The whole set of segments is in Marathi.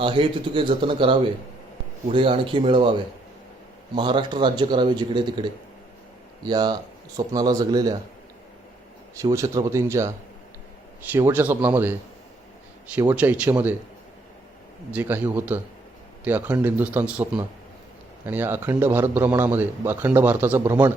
आहे तितके जतन करावे पुढे आणखी मिळवावे. महाराष्ट्र राज्य करावे जिकडे तिकडे. या स्वप्नाला जगलेल्या शिवछत्रपतींच्या शेवटच्या स्वप्नामध्ये शेवटच्या इच्छेमध्ये जे काही होतं ते अखंड हिंदुस्थानचं स्वप्न आणि या अखंड भारत भ्रमणामध्ये अखंड भारताचं भ्रमण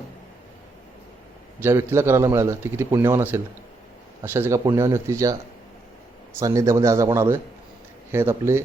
ज्या व्यक्तीला करायला मिळालं ती किती पुण्यवान असेल अशाच एका पुण्यवान व्यक्तीच्या सान्निध्यामध्ये आज आपण आलो आहे हे आहेत आपले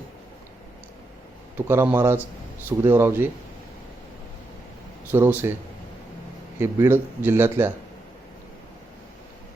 तुकाराम महाराज सुखदेवरावजी सुरवसे हे बीड जिल्ह्यातल्या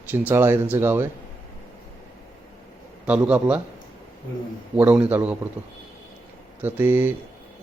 चिंचाळा आहे त्यांचं गाव आहे. तालुका आपला वडवणी तालुका पडतो. तर ते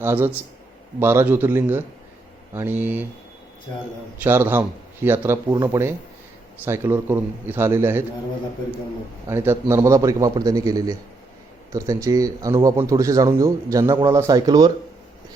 आजच बारा ज्योतिर्लिंग आणि चार धाम ही यात्रा पूर्णपणे सायकलवर करून इथं आलेले आहेत. आणि त्यात नर्मदा परिक्रमा पण त्यांनी केलेली आहे. तर त्यांचे अनुभव आपण थोडेसे जाणून घेऊ. ज्यांना कोणाला सायकलवर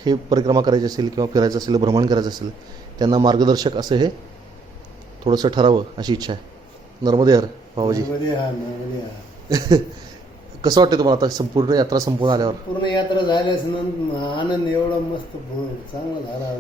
हे परिक्रमा करायची असेल किंवा फिरायचं असेल भ्रमण करायचं असेल त्यांना मार्गदर्शक असं हे थोडंसं ठरावं अशी इच्छा आहे. नर्मदे हर भावाजी कसं वाटतं तुम्हाला आता संपूर्ण यात्रा संपून आल्यावर? पूर्ण यात्रा झाल्यास आनंद एवढा मस्त चांगला झाला.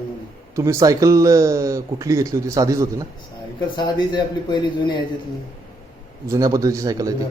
तुम्ही सायकल कुठली घेतली होती? साधीच होती ना? सायकल साधीच आहे आपली पहिली जुनी ह्याच्यातली. जुन्या पद्धतीची सायकल आहे ती.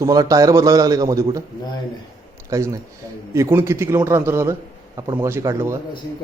तुम्हाला टायर बदलावे लागले का मध्ये कुठं? नाही नाही. काहीच नाही. काही नाही. एकूण किती किलोमीटर अंतर झालं? आपण मगाशी काढलं बघा. अशी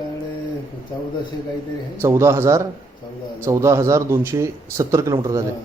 चौदाशे काहीतरी आहे. चौदा हजार चौदा हजार. चौदा हजार दोनशे सत्तर किलोमीटर झाले. हा,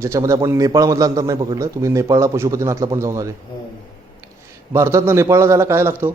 ज्याच्यामध्ये आपण नेपाळमधलं अंतर नाही पकडलं तुम्ही नेपाळला पशुपतीनाथला पण जाऊन आले. हा. भारतातनं नेपाळला जायला काय लागतो?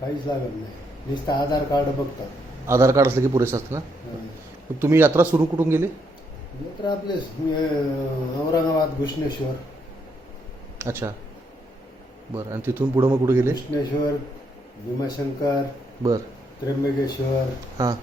काहीच लागत नाही. नुसतं आधार कार्ड बघतात. आधार कार्ड असलं की पुरेसं असतं ना? हा. मग तुम्ही यात्रा सुरू कुठून गेली? यात्रा आपले अं, औरंगाबाद घुष्णेश्वर अच्छा. बरं. आणि तिथून पुढं मग कुठे गेले? घुष्णेश्वर भीमाशंकर बरं. त्र्यंबकेश्वर हां.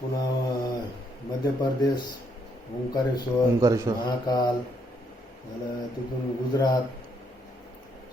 पुन्हा मध्य प्रदेश ओंकारेश्वर ओंकारेश्वर. महाकाल झालं तिथून गुजरात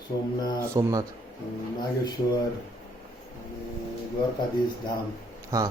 सोमनाथ सोमनाथ. अं, नागेश्वर आणि द्वारकाधीश धाम. हां.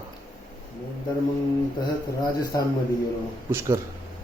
नंतर मग तसंच राजस्थानमध्ये गेलो. पुष्कर.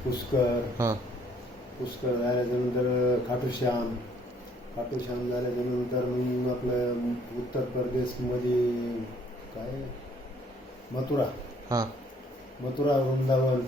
पुष्कर. हां. पुष्कर झाल्याच्यानंतर खाटूश्याम. खाटूश्याम झाल्याच्यानंतर मग आपलं उत्तर प्रदेशमध्ये काय? मथुरा. हां. मथुरा वृंदावन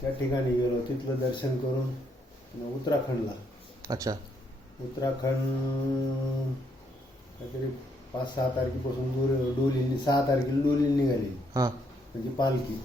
त्या ठिकाणी गेलो. तिथलं दर्शन करून उत्तराखंडला. अच्छा. उत्तराखंड काहीतरी पाच सहा तारखेपासून दूर डोली सहा तारखेला डोली निघाली. हां. म्हणजे पालखी.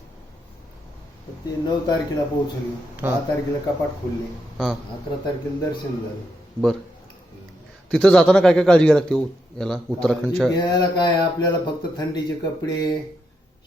तर ते नऊ तारखेला पोहोचली. दहा तारखेला कपाट खोलले. हां. अकरा तारखेला दर्शन झालं. बरं. तिथं जाताना काय काय काळजी घ्यायला लागते हो? याला उत्तराखंडच्या काळजी घ्यायला काय? आपल्याला फक्त थंडीचे कपडे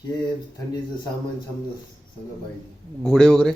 हे थंडीचं सामान समजा सगळं पाहिजे. घोडे वगैरे?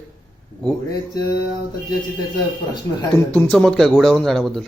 घो- घोड्याच आता ज्याचे त्याचा प्रश्न तुम राहिला. तुमचं मत काय घोड्यावरून जाण्याबद्दल?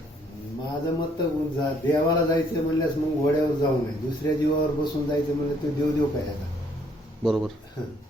माझं मत तर जा- देवाला जायचं म्हणल्यास मग घोड्यावर जाऊ नये. दुसऱ्या जीवावर बसून जायचं म्हणलं तो देव देव काय आता? बरोबर.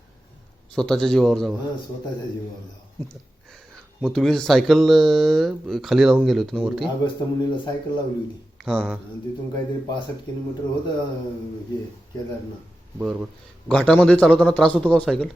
स्वतःच्या जीवावर जावं. हा स्वतःच्या जीवावर जाऊ मग तुम्ही सायकल अं, खाली लावून गेले होते ना वरती? ऑगस्ट मुलीला सायकल लावली होती. हां हां. आणि तिथून काहीतरी पासष्ट किलोमीटर होतं अं, हे केदारनाथ. बरं बरं. घाटामध्ये चालवताना त्रास होतो का हो सायकल?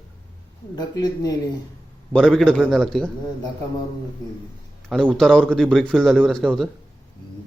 ढकलीत नेली. बऱ्यापैकी ढकलत नाही लागते का? धक्का मारूनच नेली. आणि उतारावर कधी ब्रेक फेल झाले वगैरे असं काय होतं?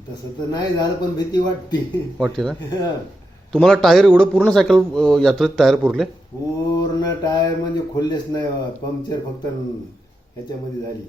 तसं तर नाही झालं पण भीती वाटते. वाटते ना? तुम्हाला टायर एवढं पूर्ण सायकल यात्रेत टायर पुरले? पूर्ण टायर म्हणजे खोललेच नाही पंक्चर फक्त ह्याच्यामध्ये झाली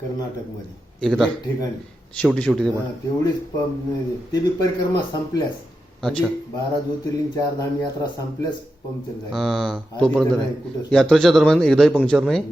कर्नाटकमध्ये. एकदा? एक ठिकाणी. शेवटी शेवटी तेवढीच पंप ते बी परिक्रमा संपल्यास. अच्छा. म्हणजे बारा ज्योतिर्लिंग चार धाम यात्रा संपल्यास पंक्चर झाली. हां तोपर्यंत नाही. यात्रेच्या दरम्यान एकदाही पंक्चर नाही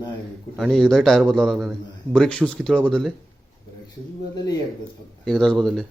आणि एकदाही टायर बदलावा लागला नाही. ब्रेक शूज किती वेळा बदलले? ब्रेक बदलली एकदाच फक्त. एकदाच बदलले.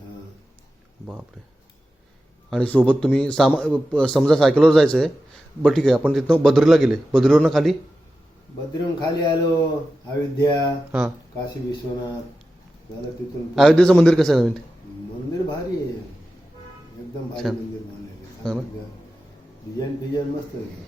बापरे. आणि सोबत तुम्ही सामा समजा सायकलवर जायचं आहे बरं ठीक आहे आपण तिथनं बद्रीला गेले. बद्रीवरनं खाली? बद्रीहून खाली आलो अयोध्या हां. काशी विश्वनाथ झालं तिथून अयोध्येचं मंदिर कसं आहे नवीन? मंदिर भारी आहे. एकदम भारी छान. मंदिर हा ना? डिझाईन मस्त आहे.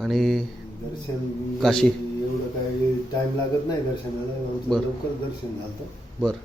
आणि दर्शन काशी. एवढं काय टाइम लागत नाही दर्शनाला. आमचं बरं. लवकर दर्शन झालं. बरं.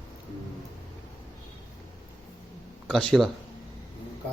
काशीला.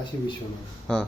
काशी विश्वनाथ. हां.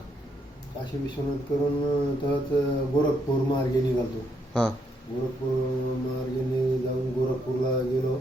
काशी विश्वनाथ करून तहत गोरखपूर मार्गे निघालतो. हां. गोरखपूर मार्गेने जाऊन गोरखपूरला गेलो.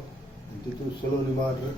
आणि तिथून सलोनी बॉर्डर.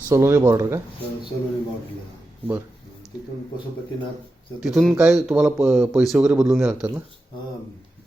सोलोनी बॉर्डर का? सलोनी बॉर्डरला. बरं. तिथून पशुपतीनाथ तिथून काय तुम्हाला प पैसे वगैरे बदलून घ्यावे लागतात ना? हा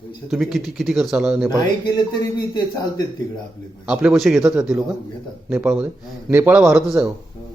पैसे तुम्ही किती किती खर्च आला नेपाळ? नाही केले तरी बी ते चालतात तिकडे आपले पैसे. आपले पैसे घेतात का ते लोक? हो, घेतात. नेपाळमध्ये. नेपाळ हा भारतच आहे हो. हो,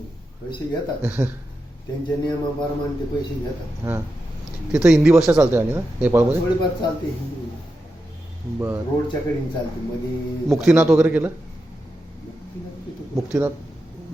पैसे घेतात. त्यांच्या नियमाप्रमाणे ते पैसे घेतात. हां. तिथं हिंदी भाषा चालते आणि ना नेपाळमध्ये? थोडीफार चालते हिंदी. बरं. रोडच्या कडेने चालते. मध्ये मुक्तीनाथ वगैरे केलं? मुक्तीनाथ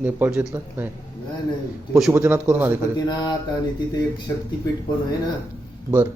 नेपाळच्या इथलं नाही. नाही नाही. पशुपतीनाथ करून आले पशुपतीनाथ आणि तिथे एक शक्तीपीठ पण आहे ना. बरं.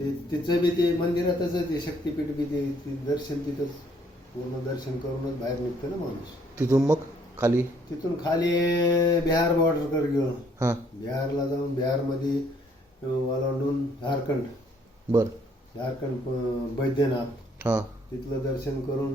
ते तिचं बी ते मंदिरातच आहे ते शक्तीपीठ बी ते ते दर्शन तिथंच पूर्ण दर्शन करूनच बाहेर निघतो ना माणूस. तिथून मग? खाली? तिथून खाली बिहार बॉर्डरकडे गेलो. हां. बिहारला जाऊन बिहारमध्ये ओलांडून झारखंड. बरं. झारखंड प- बैद्यनाथ. हां. तिथलं दर्शन करून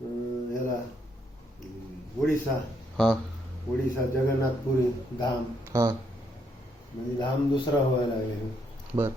अं, ह्याला अं, ओडिसा. हां. ओडिसा जगन्नाथपुरी धाम. हां. म्हणजे धाम दुसरा व्हायला लागले. बरं.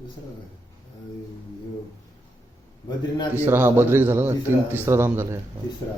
दुसरा व्हायला. आणि ह्यो बद्रीनाथ तिसरा हा बद्रिक झाला ना? तीन तिसरा- धाम झाला तिसरा.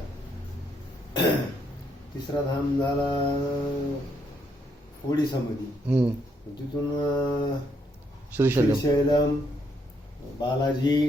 तिसरा धाम झाला ओडिसामध्ये. तिथून श्रीशैलम. बालाजी.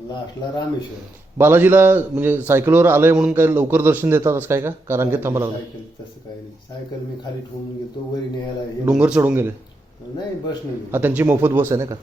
लास्टला रामेश्वर. बालाजीला म्हणजे सायकलवर आलंय म्हणून काय लवकर दर्शन देतात असं काय का? का रांगेत थांबा लागलं सायकल तसं काही नाही. सायकल मी खाली ठेवून घेतो वरी न्यायला हे- डोंगर चढून गेले. नाही बसनं हा गेलो. त्यांची मोफत बस आहे ना का.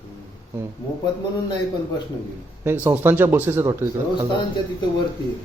मोफत म्हणून नाही पण गेलो. नाही संस्थांच्या बसेस आहेत वाटतं इकडे संस्थानच्या तिथं वरती आहे.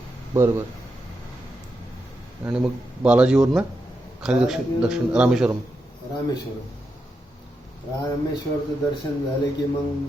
आणि मग बालाजीवरनं खाली दक्षिण दक्षिण रामेश्वरम. रामेश्वर रामेश्वरचं दर्शन झालं की मग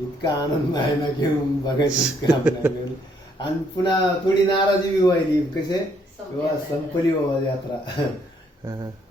इतका आनंद आहे ना की बघायचं काम नाही. आणि पुन्हा थोडी नाराजी बी व्हायली. कसे? तेव्हा संपली बाबा यात्रा.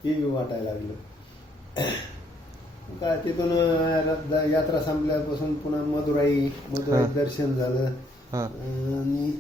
ती बी वाटायला लागलं. काय तिथून यात्रा संपल्यापासून पुन्हा मदुराई मदुराई. दर्शन झालं. आणि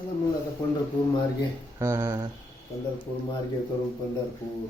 चला मग आता पंढरपूर मार्गे हां हां हां. पंढरपूर मार्गे करून पंढरपूर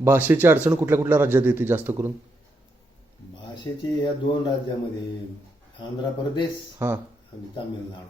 भाषेची अडचण कुठल्या कुठल्या राज्यात येते जास्त करून भाषेची या दोन राज्यामध्ये आंध्र प्रदेश हां आणि तामिळनाडू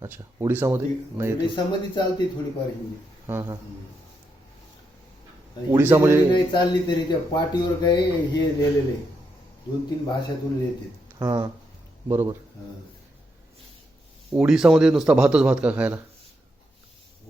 अच्छा ओडिसामध्ये नाही येत ओडिसामध्ये चालते थोडीफार हिंदी हां हां आणि ओडिसामध्ये- हिंदी जरी नाही चालली तरी त्या पाठीवर काय हे लिहिलेले दोन तीन भाषातून लिहिते हां बरोबर ओडिसामध्ये नुसता भातच भात का खायला?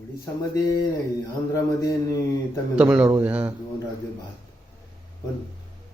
ओडिसामध्ये नाही, आंध्रामध्ये आणि तामिळनाडू. तमिळनाडूमध्ये हां. दोन राज्य भात. पण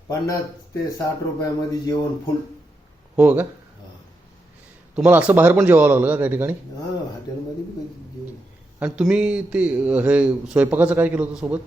पन्नास ते साठ रुपयामध्ये जेवण फुल. हो का? तुम्हाला असं बाहेर पण जेवावं लागलं का काही ठिकाणी? हा हॉटेलमध्ये बी जेवण. आणि तुम्ही ते हे स्वयंपाकाचं काय केलं होतं सोबत?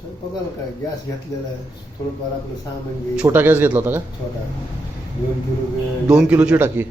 स्वयंपाकाला काय? गॅस घेतलेला आहे. थोडंफार आपलं सामान घे. छोटा गॅस घेतला होता का? छोटा. दोन किलो दोन किलोची टाकी.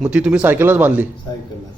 मग ती तुम्ही सायकललाच बांधली? सायकललाच.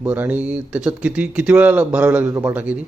बरं आणि त्याच्यात किती किती वेळा भरावी लागली तुम्हाला टाकी ती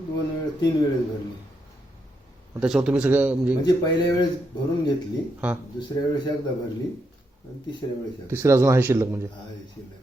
दोन वेळ तीन वेळेस भरली. मग त्याच्यावर तुम्ही सगळं म्हणजे म्हणजे पहिल्या वेळेस भरून घेतली हां. दुसऱ्या वेळेस एकदा भरली आणि तिसऱ्या वेळेस एकदा. तिसरी अजून आहे शिल्लक म्हणजे? हा, हे शिल्लक.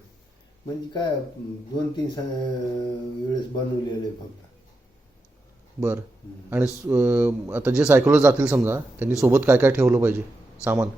म्हणजे काय दोन तीन सा- वेळेस बनवलेलं आहे फक्त. बरं. आणि स- अं, आता जे सायकलवर जातील समजा त्यांनी सोबत काय काय ठेवलं पाहिजे? सामान?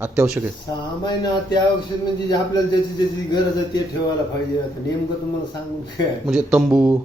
अत्यावश्यक आहे. सामान अत्यावश्यक म्हणजे जे आपल्याला ज्याची ज्याची गरज आहे ते ठेवायला पाहिजे. आता नेमकं तुम्हाला सांगून काय? म्हणजे तंबू.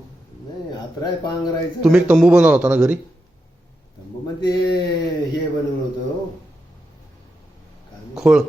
नाही हातराय पांघरायचं तुम्ही एक तंबू बनवला होता ना घरी? तंबू मध्ये हे बनवलं होतं हो. काय म्हणतात? खोळ.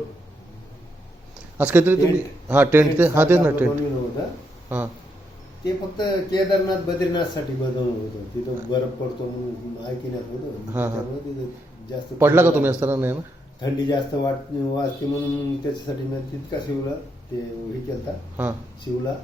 आज काहीतरी तुम्ही टेंट. हां टेंट ते हां तेच ना आपलं टेंट. बनवलं होतं. हां. ते फक्त केदारनाथ बद्रीनाथसाठी बनवलं होतं. तिथं बर्फ पडतो म्हणून ऐकण्यात होतं. हा, हा. त्यामुळे तिथं जास्त पडला का तुम्ही असताना नाही ना? थंडी जास्त वाट वाजते म्हणून त्याच्यासाठी मी तितका शिवला ते हे केलता. हां. शिवला.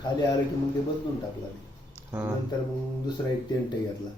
खाली आलं की मग ते बदलून टाकला. नंतर मग दुसरा एक टेंट घेतला.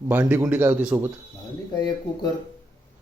भांडी कुंडी काय होती सोबत? भांडी काय एक कुकर.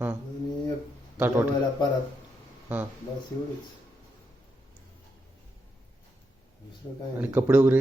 हां. आणि एक ताटवाटी. जेवायला परत. हां. बस एवढीच. दुसरं काय आणि. कपडे वगैरे?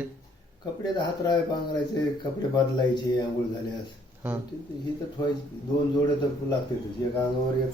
कपडे तर हातराय पांघरायचे कपडे बदलायचे आंघोळ झाल्यास. हा. तर ठेवायची. दोन जोडे तर लागतेच एक अंगावर एक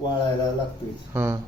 वाळायला लागतेच हां.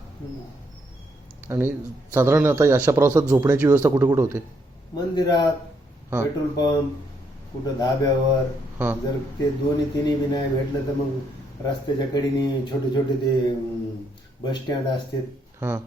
आणि साधारण आता अशा प्रवासात झोपण्याची व्यवस्था कुठे कुठे होते? मंदिरात हा. पेट्रोल पंप कुठं धाब्यावर. जर ते दोन्ही तिन्ही बी नाही भेटलं तर मग रस्त्याच्या कडेने छोटे छोटे ते बस स्टँड असते हां.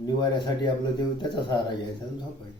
निवाऱ्यासाठी आपलं ते त्याचा सहारा घ्यायचा आणि झोपायचं.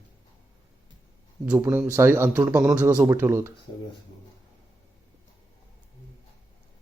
झोपणं साई अंथरूण पांघरून सगळं सोबत ठेवलं होतं. सगळं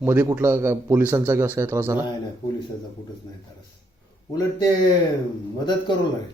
मध्ये कुठला का पोलिसांचा किंवा काय त्रास झाला? नाही नाही पोलिसाचा कुठंच नाही त्रास. उलट ते मदत करू लागेल.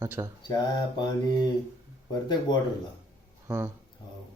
अच्छा. चहा पाणी प्रत्येक बॉर्डरला हां. हो.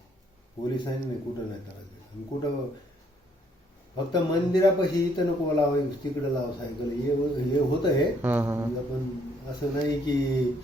पोलिसांनी नाही कुठं नाही त्रास दिला. आणि कुठं फक्त मंदिरापाशी इथं नको लाव तिकडं लाव सायकल. हे हे होतं हे. हां हां. हां. पण असं नाही की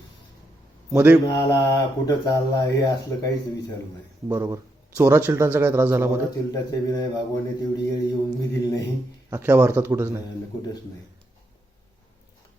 मध्ये आला कुठं चालला हे असलं काहीच विचारलं नाही. बरोबर. चोरा चिलटांचा काय त्रास झाला मध्ये? चिलटाचे बी नाही भागवाने तेवढी येळ येऊन बी दिली नाही. अख्ख्या भारतात कुठंच नाही. आणि कुठंच नाही.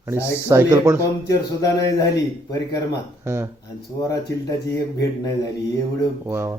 आणि सायकल पण पंक्चर सुद्धा नाही झाली परिक्रमात. हां. आणि चोरा चिलटाची एक भेट नाही झाली एवढं वा वा.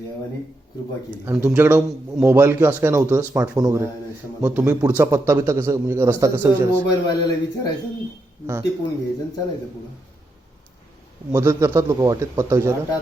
देवाने कृपा केली. आणि तुमच्याकडं मोबाईल किंवा असं काय नव्हतं? स्मार्टफोन वगैरे. मग तुम्ही पुढचा पत्ता बित्ता कसं म्हणजे रस्ता कसं विचारायचा? मोबाईल वाल्याला विचारायचं टिपून घ्यायचं आणि चालायचं पुढं. मदत करतात लोक वाटेत पत्ता विचारला? वाटात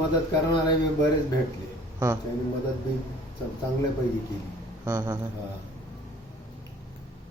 मदत करणारे बी बरेच भेटले. हां. त्यांनी मदत बी च- चांगल्यापैकी केली. हां हां हां. हा.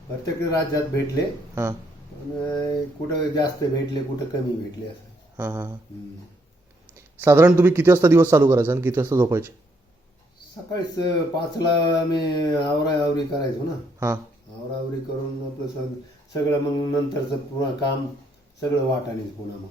प्रत्येक राज्यात भेटले. हां. पण अं, कुठं जास्त भेटले कुठं कमी भेटले असं. हां हां हम्म. साधारण तुम्ही किती वाजता दिवस चालू करायचा आणि किती वाजता झोपायचे? सकाळीच अं, पाचला आम्ही आवराआवरी करायचो ना. हां. आवराआवरी करून आपलं सग सगळं मग नंतरचं पुन्हा काम सगळं वाटानेच पुन्हा मग.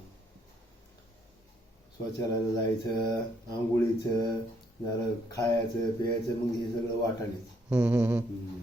शौचालयाला जायचं आंघोळीचं झालं खायचं प्यायचं मग हे सगळं. हम्म.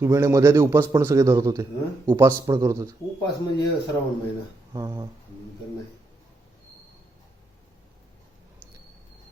तुम्ही मध्ये आधी उपास पण सगळे धरत होते. हं? उपास पण करत होते. उपास म्हणजे श्रावण महिना. हां हां. नंतर नाही.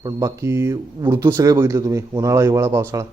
पण बाकी ऋतू सगळे बघितले तुम्ही उन्हाळा हिवाळा पावसाळा.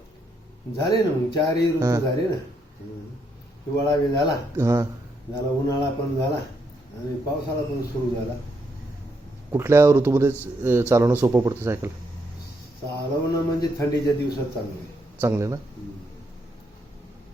झाले ना मग चारही. ऋतू झाले ना. हिवाळा बी झाला. हां. झाला उन्हाळा पण झाला. आणि पावसाळा पण सुरू झाला. कुठल्या ऋतूमध्ये चालवणं सोपं पडतं सायकल चालवणं म्हणजे थंडीच्या दिवसात चांगलं आहे चांगले ना.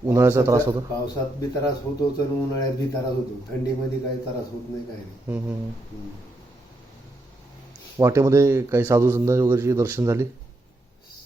उन्हाळ्याचा त्रास होतो? पावसात बी त्रास होतोच आणि उन्हाळ्यात बी त्रास होतो. थंडीमध्ये काही त्रास होत नाही काही नाही. हम्म, हम्म. हम्म. वाटेमध्ये काही साधू संत वगैरेची दर्शन झाली?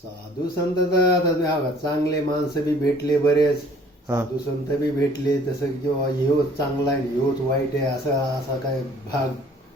साधू संत तर आता बी हा चांगले माणसं बी भेटले बरेच. हा. साधू संत बी भेटले तसं किंवा ह्योच चांगला आहे ह्योच वाईट आहे असा असा काय भाग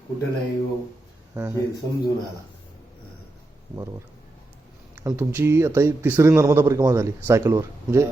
कुठं नाही हो. हा, समजून आला. बरोबर. आणि तुमची आता ही तिसरी नर्मदा परिक्रमा झाली सायकलवर. म्हणजे.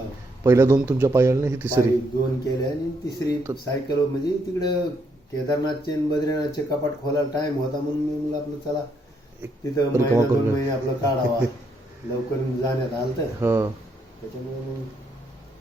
पहिल्या दोन तुमच्या पायाने ही तिसरी. दोन केले आणि तिसरी सायकल म्हणजे तिकडं केदारनाथचे आणि बद्रीनाथचे कपाट खोलायला टाइम होता म्हणून मी म्हणलं आपलं चला तिथं महिना दोन. महिने आपलं काढावा. लवकर जाण्यात आलं तर. हो. त्याच्यामुळे मग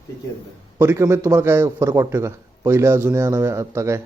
ते केलं. परिक्रमेत तुम्हाला काय फरक वाटतोय का? पहिल्या जुन्या नव्या आता काय?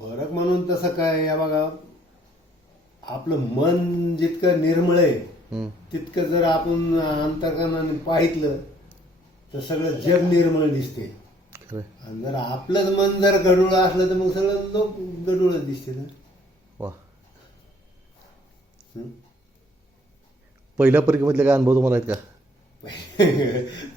फरक म्हणून तसं काय या बघा आपलं मन जितकं निर्मळ आहे. तितकं जर आपण अंतर्करणाने पाहितलं तर सगळं जग निर्मळ दिसते. आणि जर आपलंच मन जर गडूळ असलं तर मग सगळं लोक गडूळच दिसते ना. वा? पहिल्या परिक्रमेतले काय अनुभव तुम्हाला आहेत का?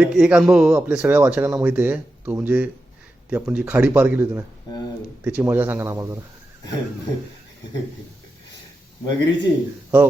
एक एक अनुभव आपल्या सगळ्या वाचकांना माहिती आहे. तो म्हणजे ती आपण जी खाडी पार केली होती ना. त्याची मजा सांगा ना आम्हाला जरा. मगरीची? हो.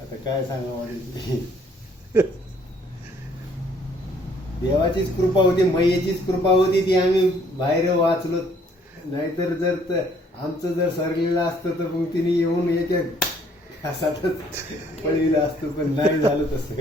आता काय सांगावं त्याची? देवाचीच कृपा होती मैयाचीच कृपा होती ती आम्ही बाहेर वाचलो नाहीतर जर आमचं जर सरलेलं असतं तर मग तिने येऊन येते असाच पळविलं असतं पण नाही झालं तसं.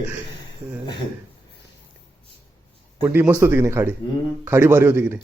पण ती मस्त होती की नाही खाडी. खाडी भारी होती की नाही?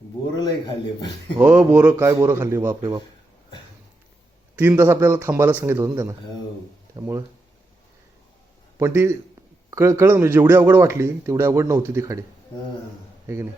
बोरं लय खाल्ले हो बोरं काय बोरं खाल्ली बापरे बाप. तीन तास आपल्याला थांबायला सांगितलं होतं ना त्यांना. हो. त्यामुळं. पण ती कळ कळत म्हणजे जेवढी अवघड वाटली तेवढी अवघड नव्हती ती खाडी. हा. आहे की नाही?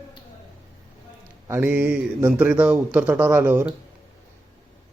आणि नंतर एकदा उत्तर तटावर आल्यावर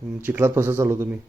अं, चिखलात फसत चाललो तुम्ही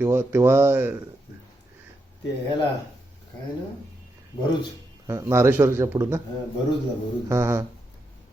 तेव्हा तेव्हा ते ह्याला काय ना? भरूच. अं, नारेश्वरच्या पुढं ना? हा, भरूचला भरूच. हां हां.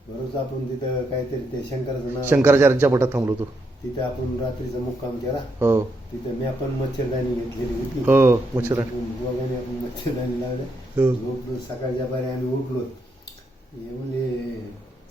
भरूच आपण तिथं काहीतरी ते शंकराचं नाव. शंकराचार्यांच्या पटात थांबलो होतो. तिथे आपण रात्रीचा मुक्काम केला. हो. तिथे मी आपण मच्छरदाणी घेतलेली होती. हो मच्छर दोघांनी आपण मच्छरदाणी लावल्या. हो. झोपलो सकाळच्या पारी आम्ही उठलो. हे म्हणले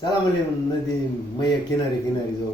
चला म्हणले नदी मैया किनारी किनारी जाऊ.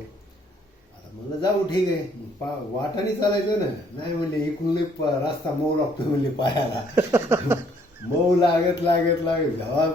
आता म्हणलं जाऊ ठीक आहे. पा वाटाने चालायचं ना. नाही म्हणले इकडून रस्ता मऊ लागतो म्हणले पायाला. मऊ लागत लागत लागत. धावा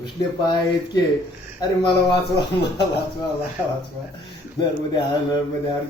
घुसले पाय इतके. अरे मला वाचवा मला वाचवा मला वाचवा. नरमध्ये हार हार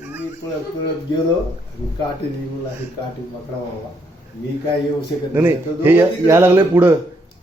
मी पळत पळत गेलो आणि काठी निघून ही काठी पकडा बाबा. मी काय येऊ शकत नाही तो हे या- दोघं या लागले पुढं.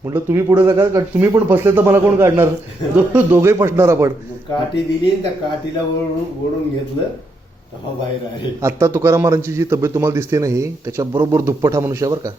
म्हटलं तुम्ही पुढे नका कारण तुम्ही पण फसले तर मला कोण काढणार? दो- दोघेही फसणार आपण. मग काठी दिली आणि त्या काठीला ओढून ओढून घेतलं. तेव्हा बाहेर आहे आत्ता तुकाराम महाराजांची जी तब्येत तुम्हाला दिसते नाही त्याच्याबरोबर दुप्पट हा मनुष्य आहे बरं का.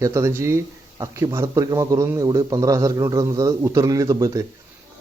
हे आता त्यांची अख्खी भारत परिक्रमा करून एवढे पंधरा हजार किलोमीटर उतरलेली तब्येत आहे.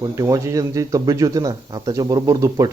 पण तेव्हाची त्यांची तब्येत जी होती ना आताच्या बरोबर दुप्पट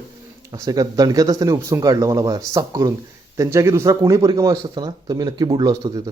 असं एका दणक्यातच त्यांनी उपसून काढलं मला बाहेर साफ करून. त्यांच्या की दुसरा कोणी परिक्रमा असता ना तर मी नक्की बुडलो असतो तिथं.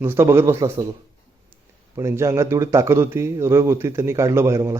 नुसता बघत बसला असता तो. पण यांच्या अंगात तेवढी ताकद होती रग होती त्यांनी काढलं बाहेर मला.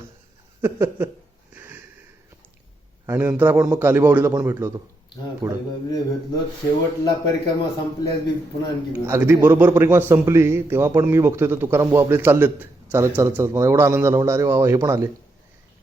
आणि नंतर आपण मग कालीबावडीला पण भेटलो होतो. भेटलो. शेवटला परिक्रमा संपल्यास भेटलो. अगदी बरोबर परिक्रमा संपली तेव्हा पण मी बघतोय तर तुकाराम भाऊ आपले चाललेत. चालत चालत चालत. मला एवढा आनंद झाला म्हणलं अरे वा, हे पण आले.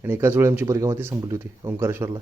आणि एकाच वेळी आमची परिक्रमा ती संपली होती ओंकारेश्वरला.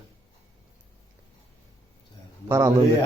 फार आनंद. आहे.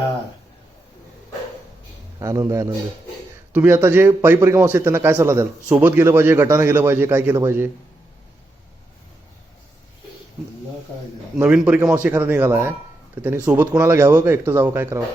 आनंद आहे आनंद. तुम्ही आता जे पायी परिक्रमा असते त्यांना काय सल्ला द्याल? सोबत गेलं पाहिजे गटानं गेलं पाहिजे काय केलं पाहिजे. नवीन परिक्रमा अशी एखादा निघाला आहे तर त्यांनी सोबत कोणाला घ्यावं का एकटं जावं काय करावं?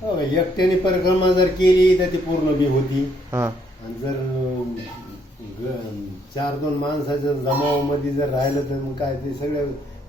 हो, एकट्याने परिक्रमा जर केली तर ती पूर्ण बी होती. हां. आणि जर चार दोन माणसाच्या जमावामध्ये जर राहिलं तर मग काय ते सगळे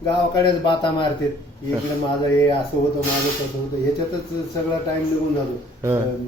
गावाकडेच बाता मारतात. इकडे माझं हे असं होतं माझं तसं होतं. ह्याच्यातच सगळा टाइम निघून जातो.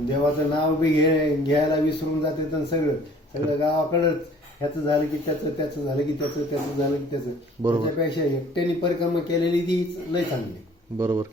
देवाचं नाव बी घे घ्यायला विसरून जाते तर सगळं. सगळं गावाकडंच. ह्याचं झालं की त्याचं त्याचं झालं की त्याचं त्याचं झालं की त्याचं. बरोबर. त्याच्यापेक्षा एकट्याने परिक्रमा केलेली ती लय चांगली. बरोबर.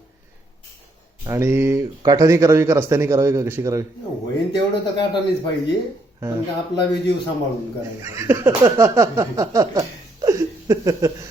आणि काठाने करावी का रस्त्याने करावी का कशी करावी? होईन तेवढं तर काटानेच पाहिजे. पण आपला बी जीव सांभाळून पाहिजे.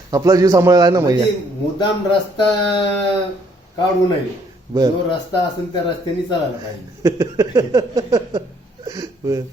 आपला जीव सांभाळायला आहे ना म्हणजे मुद्दाम रस्ता काढू नये बर. जो रस्ता असेल त्या रस्त्याने चालायला पाहिजे बरं.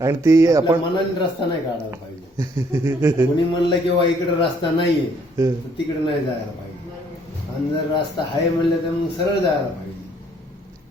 आणि ती आपल्या आपण मनाने रस्ता नाही काढायला पाहिजे कोणी म्हणलं किंवा इकडे रस्ता नाहीये. तर तिकडे नाही जायला पाहिजे आणि जर रस्ता आहे म्हणलं तर मग सरळ जायला पाहिजे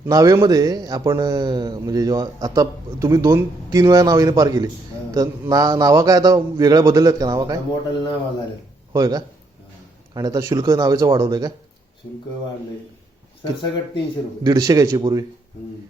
नावेमध्ये आपण म्हणजे जेव्हा आता तुम्ही दोन तीन वेळा नावेने पार केली. तर ना नावा काय आता वेगळ्या बदलल्यात का? नावा काय? मोठाले नाव होय का? आणि आता शुल्क नावेचं वाढवलंय का? शुल्क वाढले सरसकट तीनशे रुपये. दीडशे घ्यायची पूर्वी.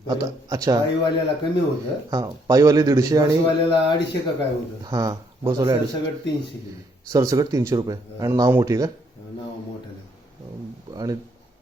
आता अच्छा. पायीवाल्याला कमी होतं. हां पायीवाले दीडशे आणि अडीचशे का काय होतं? हां बसवाले अडीचशे. सगळं तीनशे केले. सरसकट तीनशे रुपये. आणि नाव मोठी का? नाव मोठ्याला अं, आणि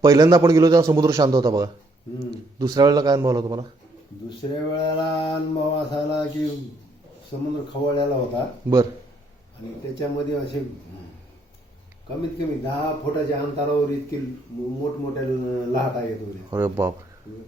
पहिल्यांदा आपण गेलो तेव्हा समुद्र शांत होता बघा. दुसऱ्या वेळेला काय अनुभव आला तुम्हाला? दुसऱ्या वेळेला अनुभव असा आला की समुद्र खवळलेला होता. बरं. आणि त्याच्यामध्ये असे कमीत कमी दहा फुटाच्या अंतरावर इतकी मोठमोठ्या लाटा येत होत्या. अरे बाप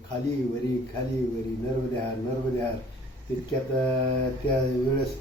खाली वरी खाली वरी नर्मदे हार नर्मदे हार तितक्यात अं, त्या वेळेस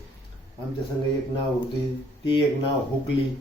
आमच्या संग एक नाव होती ती एक नाव हुकली.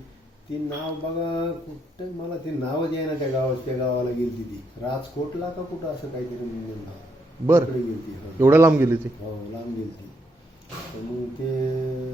ती नाव बघा कुठं मला ते नावच आहे ना त्या गावात त्या गावाला गेलती ती. राजकोटला का कुठं असं काहीतरी म्हणून नाव? बरं. तिकडे गेलती हो. एवढ्या लांब गेली ती? हो लांब गेलती. तर मग ते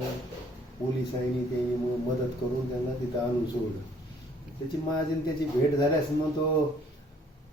पोलिसांनी त्यांनी मग मदत करून त्यांना तिथं आणून सोडलं. त्याची माझी आणि त्याची भेट झाल्यास मग तो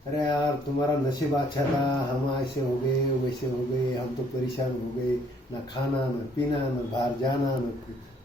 अरे यार तुम्हारा नसीब अच्छा था हम ऐसे हो गए वैसे हो गए हम तो परेशान हो गए. ना खाना ना पिना ना बाहर जाना ना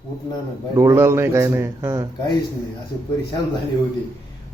उठना ना बैठना, डोलडाल नाही काही नाही. हां. काहीच नाही. असे परेशान झाले होते.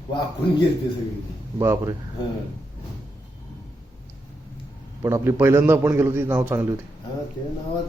वाकून गेलते सगळे बापरे. हा. पण आपली पहिल्यांदा आपण गेलो ती नाव चांगली होती. हा ते नावात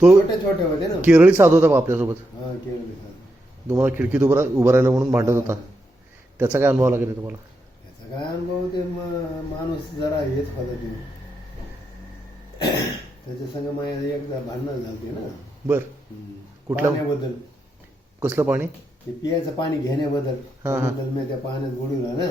तो छोटे छोटे होते ना. केरळी साधू होता आपल्यासोबत. हा केलं तुम्हाला खिडकीत उभा उभं राहिलं म्हणून भांडत होता. त्याचा काय अनुभव लागेल तुम्हाला? त्याचा काय अनुभव ते म- माणूस जरा हेच होता ते. त्याच्या संग माझ्या एकदा भांडणं झालते ना. बर. कुठल्या- पाण्याबद्दल. कसलं पाणी? ते पियाचं पाणी घेण्याबद्दल. हा, हा. त्याबद्दल मी त्या पाण्यात बुडवलं ना.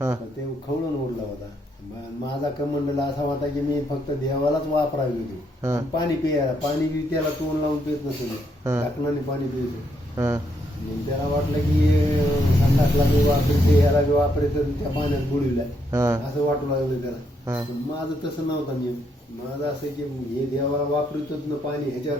हां. तर ते खवळून उडला होता. म- माझा कमंडला असा होता की मी फक्त देवालाच वापरायला हा. देऊ पाणी पियाला पाणी बी त्याला तोंड लावून पित नसेल. हा. ढाकणाने पाणी पियचं हां. मग त्याला वाटलं की अं, संडासला मी वापरते ह्याला बी वापरायचं आणि त्या पाण्यात बुडविलाय हां. असं वाटू लागलं त्याला. हां. पण माझं तसं नव्हतं मी माझं असं की हे देवाला वापरतच ना पाणी ह्याच्यात.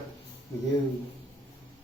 हे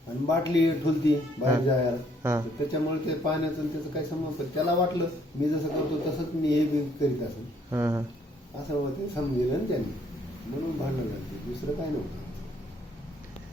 आणि बाटली ठुलती बाहेर हा. जायला. हा. त्याच्यामुळे ते पाण्याचं आणि त्याचं काही संबंध त्याला वाटलं मी जसं करतो तसंच मी हे बी करीत असेल. हां हां. असं होतं ते समजेल ना त्यांनी. म्हणून भांडण झालं. दुसरं काय नव्हतं.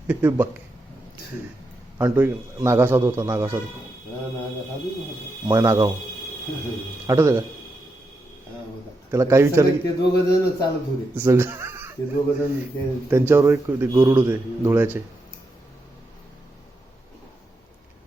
बाकी. आणि तो नागासाधू होता नागासाधू हा मय नागाव आठवतं का? हा त्याला काय विचारलं ते दोघं जण चालत होते. सगळं ते दोघं जण त्यांच्यावर एक गरुड होते धुळ्याचे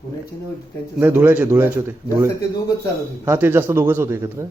पुण्याचे नव्हते त्यांचे नाही, धुळ्याचे- धुळ्याचे होते. जास्त धुळे- ते दोघंच चालत होते. हा ते जास्त दोघंच होते एकत्र.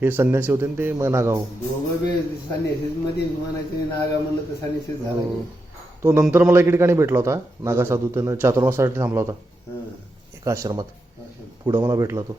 हे संन्यासी होते आणि ते मय नागाव. दोघं बी सान्यासीच मध्ये म्हणायचे नागा म्हणलं तर सान्यासीच झाला हो. की. तो नंतर मला एके ठिकाणी भेटला होता नागा साधू त्यानं चातुर्मासाठी थांबला होता. हा, एका आश्रमात. असं. पुढं मला भेटला तो.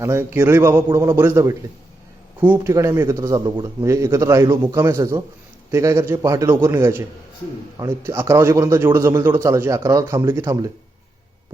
आणि केरळी बाबा पुढं मला बरेचदा भेटले. खूप ठिकाणी आम्ही एकत्र चाललो पुढं. म्हणजे एकत्र राहिलो मुक्कामी असायचो. ते काय करायचे पहाटे लवकर निघायचे. हम्म. आणि ते अकरा वाजेपर्यंत जेवढं जमेल तेवढं चालायचे. अकराला थांबले की थांबले.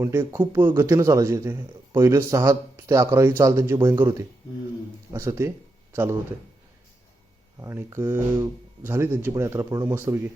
पण ते खूप गतीनं चालायचे ते. पहिले सहा ते अकरा ही चाल त्यांची भयंकर होती. असं ते चालत होते. आणि झाली त्यांची पण यात्रा पूर्ण मस्तपैकी.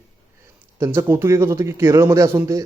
त्यांचं कौतुक एकच होतं की केरळमध्ये असून ते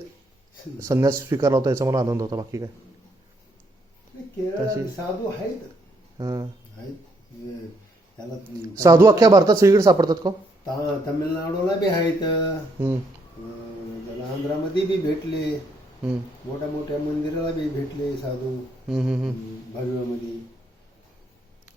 संन्यास स्वीकारला होता याचा मला आनंद होता. बाकी काय? साधू आहेत. हां. त्याला साधू अख्ख्या भारतात सगळीकडे सापडतात का? तामिळनाडूला बी आहेत. आंध्रामध्ये बी भेटले. मोठ्या मोठ्या मंदिराला बी भेटले साधू. भव्यमध्ये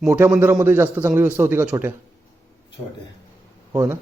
मोठ्या मंदिरामध्ये जास्त चांगली व्यवस्था होती का छोट्या? छोट्या. होय ना?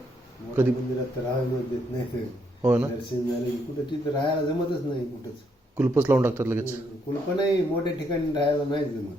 मोठ्या कधी? मंदिरात तर राहायला देत नाही. ते. होय ना? दर्शन झाले की कुठं तिथं राहायला जमतच नाही कुठंच. कुलपच लावून टाकतात लगेच. कुलप नाही मोठ्या ठिकाणी राहायला नाही जमत.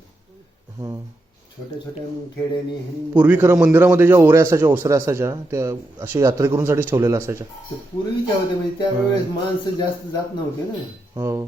हां. छोट्या छोट्या खेड्यानी ह्यानी पूर्वी खरं मंदिरामध्ये ज्या ओऱ्या असायच्या ओसऱ्या असायच्या त्या अशा यात्रेकरूंसाठीच ठेवलेल्या असायच्या. ते पूर्वीच्या होते म्हणजे त्यावेळेस माणसं जास्त जात नव्हते ना. हो.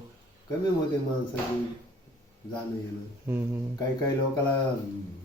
कमी होते माणसाची जाणं येणं. हम्म, हम्म. काही काही लोकांना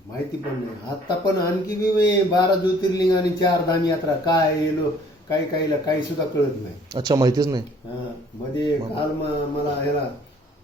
माहिती पण नाही. आता पण आणखी बी मी बारा ज्योतिर्लिंग आणि चार धाम यात्रा. काय आहे लो काही काहीला काही सुद्धा कळत नाही. अच्छा माहितीच नाही. हा, मध्ये काल म- मला ह्याला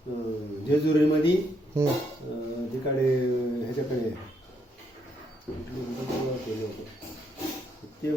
जेजुरीमध्ये हम्म. अं, तिकडे ह्याच्याकडे. ते.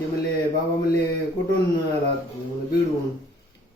ते म्हणले बाबा म्हणले कुठून आलात? म्हणलं बीडहून.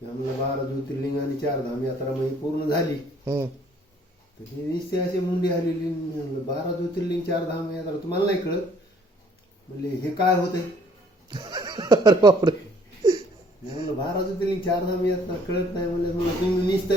म्हणलं बारा ज्योतिर्लिंग आणि चार धाम यात्रा म्हणजे पूर्ण झाली. तर ते निश्चय असे मुंडी आलेली. म्हणलं बारा ज्योतिर्लिंग चार धाम यात्रा तुम्हाला नाही कळत? म्हणले हे काय बापरे. म्हणलं बारा ज्योतिर्लिंग चार धाम यात्रा कळत नाही. म्हणलं म्हणलं तुम्ही नुसतं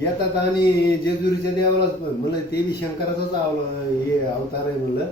येतात आणि जेजुरीच्या देवालाच म्हणलं ते बी शंकराचाच अव- हे अवतार आहे म्हणलं.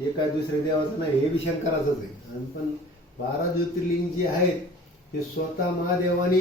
हे काय दुसऱ्या देवाचं नाही हे बी शंकराचंच आहे. आणि पण बारा ज्योतिर्लिंग जे आहेत ते स्वतः महादेवाने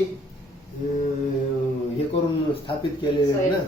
हे करून स्थापित केलेले आहेत ना.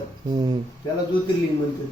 त्याला ज्योतिर्लिंग म्हणतात.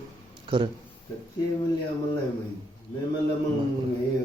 खरं. तर ते म्हणले आम्हाला नाही माहिती. नाही म्हणलं मग हे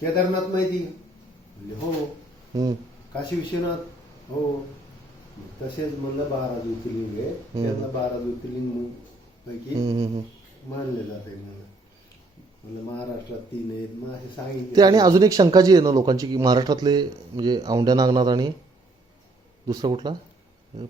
केदारनाथ माहिती? म्हणले हो. काशी विश्वनाथ हो. तसेच म्हणलं बारा ज्योतिर्लिंग आहे त्यांना बारा ज्योतिर्लिंग पैकी. मानले जाते म्हणलं म्हणलं महाराष्ट्रात तीन आहेत. मग असे सांगितले ते आणि अजून एक शंका जी आहे ना लोकांची की महाराष्ट्रातले म्हणजे औंढ्या नागनाथ आणि दुसरा कुठला?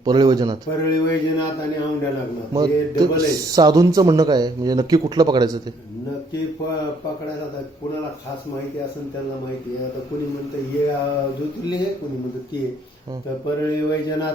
परळी वैजनाथ. परळी वैजनाथ आणि औंढ्या नागनाथ मग हे ते डबल आहे. साधूंचं म्हणणं काय आहे? म्हणजे नक्की कुठलं पकडायचं ते? नक्की प- पकडायला आता कुणाला खास माहिती असेल त्यांना माहिती आहे. आता कोणी म्हणतं हे अं, ज्योतिर्लिंग आहे कोणी म्हणतं ते आहे. तर परळी वैजनाथ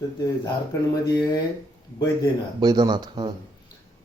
तर ते झारखंडमध्ये आहे बैद्यनाथ. बैद्यनाथ हां.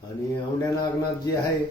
आणि औंढ्या नागनाथ जे आहे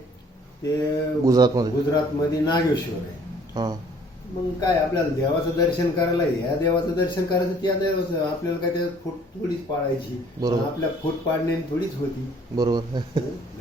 ते गुजरातमध्ये. गुजरातमध्ये नागेश्वर आहे. हां. मग काय आपल्याला देवाचं दर्शन करायला ह्या देवाचं दर्शन करायचं त्या देवाचं आपल्याला काय त्यात फूट थोडीच पाळायची. बरोबर. आपल्या फूट पाडण्याने थोडीच होती. बरोबर?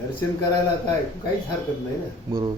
दर्शन करायला काय काहीच हरकत नाही ना. बरोबर.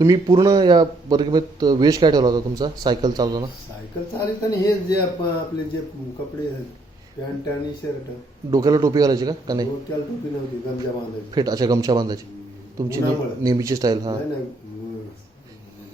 तुम्ही पूर्ण या परिक्रमेत वेश काय ठेवला होता तुमचा? सायकल चालवताना? सायकल चालित आणि हे जे आप- आपले जे कपडे पॅन्ट आणि शर्ट. डोक्याला टोपी घालायची का? का नाही? डोक्याला टोपी नव्हती गमजा बांधायची. फेट अशा गमछा बांधायची. तुमची ने- उन्हामुळं. नेहमीची स्टाईल हां. नाही.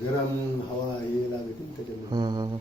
गरम हवा हे लागते ना त्याच्यामुळे हां हां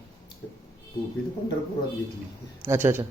टोपी तर पंढरपुरात घेतली. अच्छा अच्छा.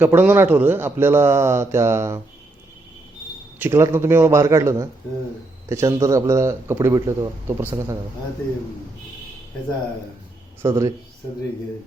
कपड्यांना आठवलं आपल्याला त्या चिखलातनं तुम्ही मला बाहेर काढलं ना हं. त्याच्यानंतर आपल्याला कपडे भेटले तेव्हा तो प्रसंग सांगा. हा ते ह्याचा सदरे. सदरे घे.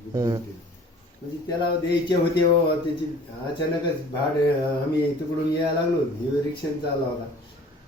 म्हणजे त्याला द्यायचे होते हो त्याची अचानकच भाडे आम्ही तिकडून यायला लागलो हे रिक्षाने चालला होता.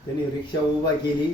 त्यांनी रिक्षा उभा केली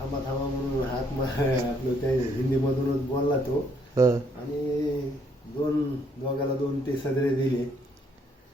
थांबा थांबा म्हणून हात मा आपलं त्या हिंदीमधूनच बोलला तो. हां. आणि दोन दोघाला दोन ते सदरे दिले.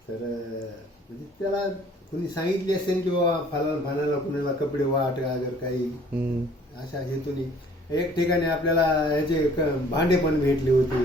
तर अं, म्हणजे त्याला कुणी सांगितले असेल की बाबा फलाना फलाना कुणाला कपडे वाट अगर काही हम्म. अशा हेतूने. एक ठिकाणी आपल्याला ह्याचे क- भांडे पण भेटले होते.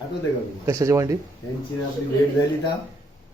आठवते का तुम्हाला? कशाची भांडी? त्यांची ना आपली भेट झाली तर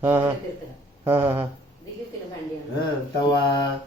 हां हां. हां हां हां. दिली होती ना भांडी. आणून. हा तवा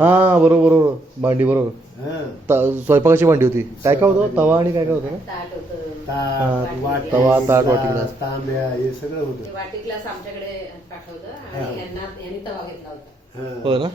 हां बरोबर बरोबर. भांडी बरोबर. हा. त- स्वयंपाकाची भांडी होती. काय काय होतं? तवा आणि काय काय होतं? ना ताट होतं. ताट वाटी तवा, ताट, वाटी, ग्लास. तांब्या हे सगळं ते होतं. वाटी ग्लास आमच्याकडे पाठवलं हा. आणि यांना यांनी तवा घेतला होता. हा. हो ना?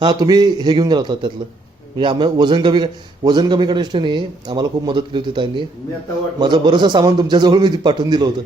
हां. तुम्ही हे घेऊन गेला होता त्यातलं. म्हणजे आम्ही वजन कमी वजन कमी दृष्टीने आम्हाला खूप मदत केली होती ताईंनी. मी तवा माझं बरंचसं सामान तुमच्याजवळ मी पाठवून दिलं होतं.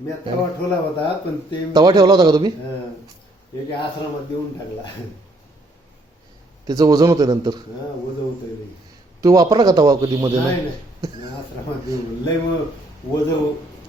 मी तवा ठेवला होता पण ते तवा ठेवला होता का तुम्ही? हा. एक आश्रमात देऊन टाकला. त्याचं वजन होतं नंतर. हा वज होत तो वापरला का तवा कधी मध्ये नाही? नाही आश्रमात लय मग वज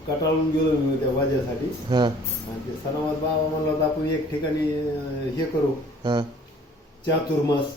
कटाळून गेलो मी त्या वाज्यासाठी. हां. आणि ते सरावात बाबा म्हणला होता आपण एक ठिकाणी अं, हे करू. हां. चातुर्मास.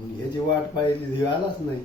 मग ह्याची वाट पाहिली हे आलाच नाही.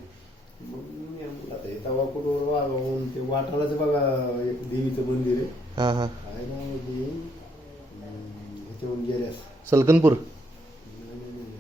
मग मी म्हणलं आता हे तवा कुठं वा म्हणून ते वाटालाच बघा एक देवीचं मंदिर आहे. हां हां. काय नाव आहे ते? अं, ह्याच्याहून गेल्यास. सलकनपूर नाही, नाही, नाही, नाही.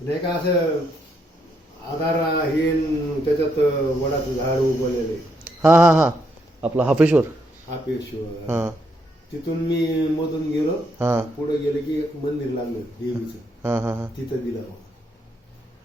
नाही का असं आधार हे न त्याच्यात वडाचं झाड उगवलेलं आहे. हां हां हां. आपला हाफेश्वर. हापेश्वर हां. तिथून मी मधून गेलो. हां. पुढे गेलो की एक मंदिर लागलं देवीचं. हां हां हां. तिथं दिलं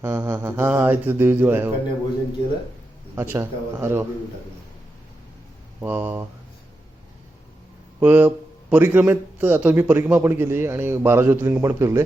हां हां हां. हां हां आहे हो. कन्या भोजन केलं. अच्छा. तेव्हा अरे वा. देऊन टाकलं. वा वा वा. प परिक्रमेत आता मी परिक्रमा पण केली आणि बारा ज्योतिर्लिंग पण फिरले.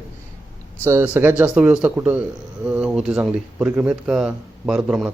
स सगळ्यात जास्त व्यवस्था कुठं अ, होती चांगली? परिक्रमेत का भारत भ्रमणात?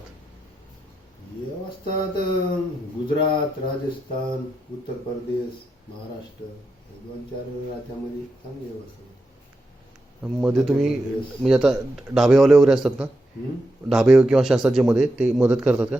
व्यवस्था तर गुजरात राजस्थान उत्तर प्रदेश महाराष्ट्र हे दोन चार राज्यामध्ये चांगली व्यवस्था मध्ये तुम्ही म्हणजे आता ढाबेवाले वगैरे असतात ना? हम्म? ढाबे किंवा शास्त्राच्यामध्ये ते मदत करतात का?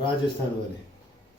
राजस्थानवाले.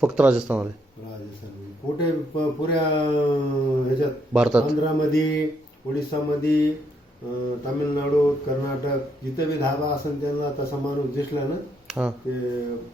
फक्त राजस्थानवाले? राजस्थानवाले. कुठे प- पुऱ्या अं, ह्याच्यात भारतात. आंध्रामध्ये उडीसामध्ये अं, तामिळनाडू कर्नाटक जिथे बी धाबा असेल त्यांना तसा माणूस दिसला ना हां. ते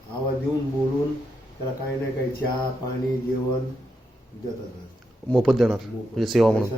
आवाज देऊन बोलून त्याला काही नाही काही चहा पाणी जेवण देतात. मोफत देणार म्हणजे सेवा म्हणून.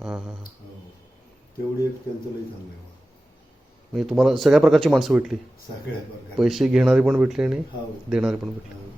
हां. तेवढी एक त्यांचं लई चांगलं आहे. म्हणजे तुम्हाला सगळ्या प्रकारची माणसं भेटली. पैसे घेणारी पण भेटली आणि हो. देणारी पण भेटली. हो.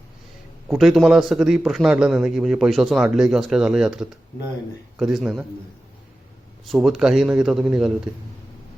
कुठेही तुम्हाला असं कधी प्रश्न अडला नाही ना की म्हणजे पैशातून अडले किंवा असं काय झालं यात्रेत? नाही नाही. कधीच नाही ना. सोबत काही न घेता तुम्ही निघाले होते.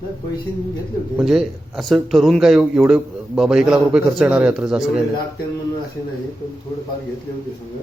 नाही पैसे घेतले होते. म्हणजे असं ठरवून काय एव- एवढे बाबा एक लाख रुपये खर्च येणार यात्रेचा असं काही लागते म्हणून असे नाही पण थोडेफार घेतले होते सगळं.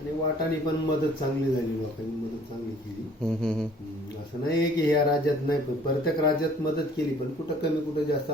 आणि वाटाने पण मदत चांगली झाली लोकांनी मदत चांगली केली. असं नाही की ह्या राज्यात नाही पण प्रत्येक राज्यात मदत केली पण कुठं कमी कुठं जास्त.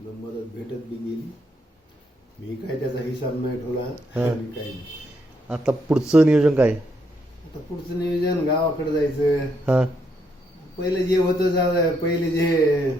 मग मदत भेटत बी गेली. मी काय त्याचा हिसाब नाही ठेवला काही नाही. आता पुढचं नियोजन काय? आता पुढचं नियोजन गावाकडे जायचं. हां. पहिले जे होतं जा पहिले जे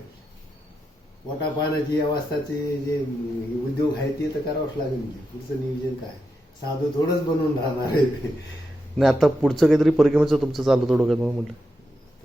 वाटा पाण्याची अवस्थाचे जे उद्योग आहे ते तर करावंच लागेल की. पुढचं नियोजन काय? साधू थोडंच बनवून राहणार आहे. नाही आता पुढचं काहीतरी परिक्रमेचं तुमचं चाललं होतं डोक्यात म्हणून म्हटलं.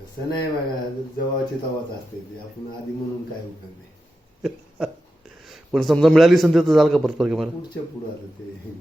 तसं नाही बघा जवळची तवाच असते ते. आपण आधी म्हणून काय उपयोग नाही. पण समजा मिळाली संधी तर जाल का परत परिक्रमेला? पुढच्या पुढं आलं ते.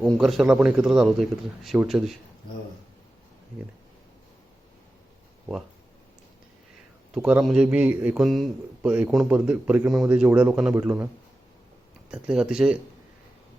ओंकार शरला पण एकत्र झालो होतो एकत्र शेवटच्या दिवशी. हा? वा. तुकाराम म्हणजे मी एकूण प एकूण पर परिक्रमेमध्ये जेवढ्या लोकांना भेटलो ना त्यातले एक अतिशय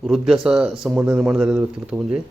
वृद्ध असा संबंध निर्माण झालेला व्यक्तिमत्व म्हणजे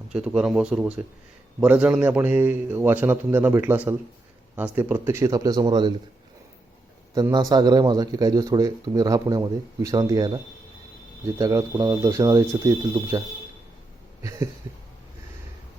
आमचे तुकाराम भाऊ सुरवसे बऱ्याच जणांनी आपण हे वाचनातून त्यांना भेटलं असाल. आज ते प्रत्यक्ष इथं आपल्यासमोर आलेले आहेत. त्यांना असा आग्रह आहे माझा की काही दिवस थोडे तुम्ही राहा पुण्यामध्ये विश्रांती घ्यायला. म्हणजे त्या काळात कोणाला दर्शनाला यायचं ते येतील तुमच्या.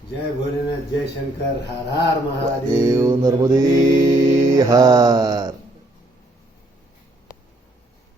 जय भोलेनाथ जय शंकर हर हर महादेव. देव नर्मदे हार.